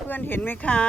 เพื่อนๆเห็นไหมคะ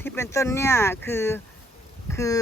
ที่เป็นต้นเนี่ยคือคือ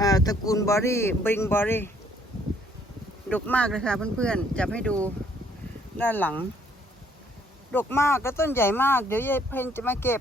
อตระกูลบอรี่บริงบอรี่ดกมากเลยค่ะเพื่อนๆจับให้ดูด้านหลัง ดกมากแล้วต้นใหญ่มาก เดี๋ยวยายเพนจะมาเก็บ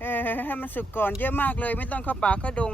เออให้มันสุกก่อนเยอะมากเลย ไม่ต้องเข้าป่าเข้าดง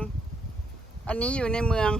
อันนี้อยู่ในเมือง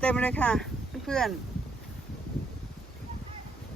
เต็มเลยค่ะ เพื่อนๆ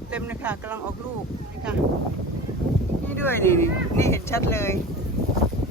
เต็มเลยค่ะกำลังออกลูกนี่ค่ะ นี่ด้วยนี่นี่นี่เห็นชัดเลย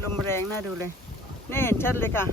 ลมแรงน่าดูเลย นี่เห็นชัดเลยค่ะ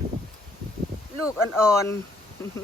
ลูกอ่อน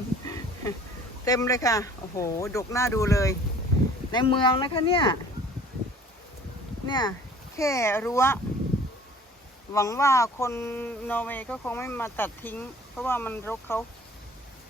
ๆ เต็มเลยค่ะ โอ้โห ดกน้าดูเลย ในเมืองนะคะเนี่ย เนี่ย แค่รั้ว หวังว่าคนนอร์เวย์เขาคงไม่มาตัดทิ้ง เพราะว่ามันรกเขา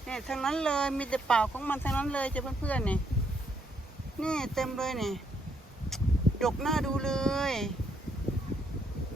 เนี่ยทั้งนั้นเลย มีแต่เปล่าของมันทั้งนั้นเลยจ้ะเพื่อนๆนี่ นี่เต็มเลยนี่ ดกหน้าดูเลย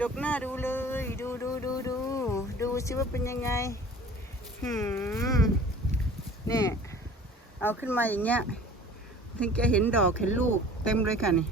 ดกหน้าดูเลย ดูดูดูดูดูสิว่าเป็นยังไงหืมนี่เอาขึ้นมาอย่างเงี้ยถึงจะเห็นดอกเห็นลูกเต็มเลยค่ะนี่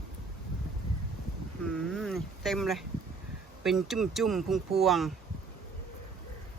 หืมนี่เต็มเลย เป็นจุ่มจุ่มพวงพวง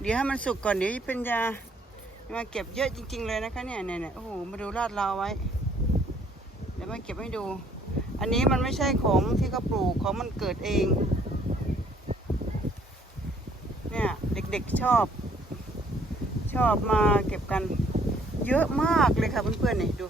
เดี๋ยวให้มันสุกก่อนเดี๋ยวเป็นยามาเก็บเยอะจริง ๆ เลยนะคะเนี่ยเนี่ยเนี่ยโอ้โหมาดูลาดเราไว้ เดี๋ยวมาเก็บให้ดู อันนี้มันไม่ใช่ของที่เขาปลูกของมันเกิดเอง เนี่ยเด็กๆชอบ ชอบมาเก็บกัน เยอะมากเลยค่ะเพื่อนๆนี่ดู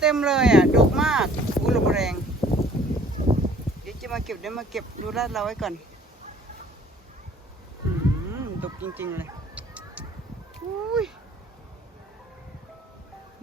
เต็มเลยอะดกมากอู้ลมแรง เดี๋ยวจะมาเก็บเดี๋ยวมาเก็บดูลาดเราไว้ก่อนอืมดกจริงๆเลยอุ้ย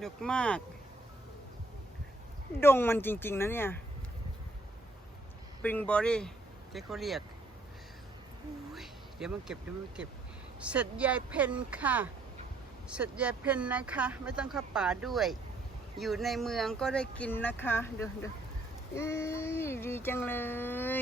ดกมาก ดงมันจริง ๆ นะเนี่ยปริงบอรี่ที่เขาเรียกยเดี๋ยวมาเก็บเดี๋ยวมาเก็บ เสร็จยายเพนค่ะ เสร็จยายเพนนะคะ ไม่ต้องเข้าป่าด้วย อยู่ในเมืองก็ได้กินนะคะเดี๋ยวเดี๋ยวเอ้ยดีจังเล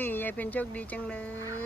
ย ยายเพนโชคดีจังเล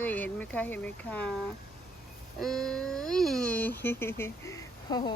ย เห็นไหมคะ เห็นไหมคะเอ้ยโอ้โห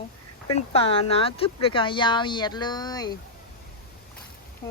เป็นป่านาทึบเลยค่ะ ยาวเหยียดเลย ห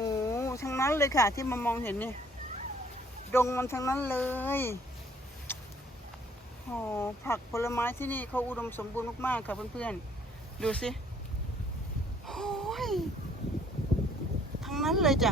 ทั้งนั้นเลยค่ะ ที่มามองเห็นนี่ ดงมันทั้งนั้นเลยโหผักผลไม้ที่นี่เขาอุดมสมบูรณ์มากๆค่ะเพื่อนๆ ดูสิโอ้ยทั้งนั้นเลยจ้ะ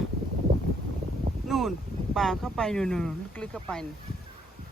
นู่นป่าเข้าไปนู่นนู่นลึกๆเข้าไป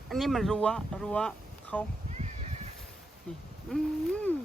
อันนี้มันรั้วรั้วเขานี่อืม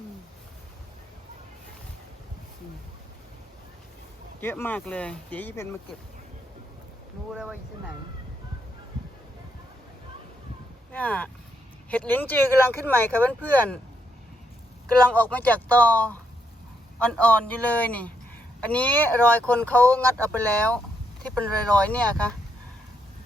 เยอะมากเลย เดี๋ยวยี่เพนมาเก็บ รู้แล้วว่าอยู่ที่ไหนเนี่ยเห็ดลิ้นจือกำลังขึ้นใหม่ค่ะเพื่อนๆกำลังออกมาจากตออ่อนๆอยู่เลยนี่ อันนี้รอยคนเขางัดเอาไปแล้ว ที่เป็นรอยๆเนี่ยค่ะ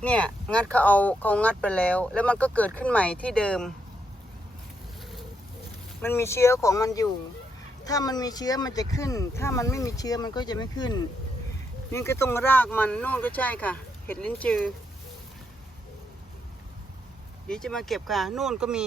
เนี่ยงัดเขาเอาเขางัดไปแล้ว แล้วมันก็เกิดขึ้นใหม่ที่เดิม มันมีเชื้อของมันอยู่ ถ้ามันมีเชื้อมันจะขึ้น ถ้ามันไม่มีเชื้อมันก็จะไม่ขึ้น นี่ก็ตรงรากมันนู่นก็ใช่ค่ะ เห็ดลิ้นจือ เดี๋ยวจะมาเก็บค่ะนู่นก็มี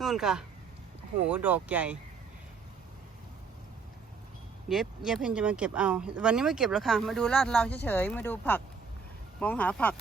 นู่นค่ะโอ้โหดอกใหญ่ เดี๋ยวยายเพนจะมาเก็บเอา วันนี้ไม่เก็บแล้วค่ะ มาดูลาดเราเฉยๆมาดูผัก มองหาผัก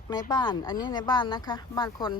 ผักในบ้าน อันนี้ในบ้านนะคะ บ้านคน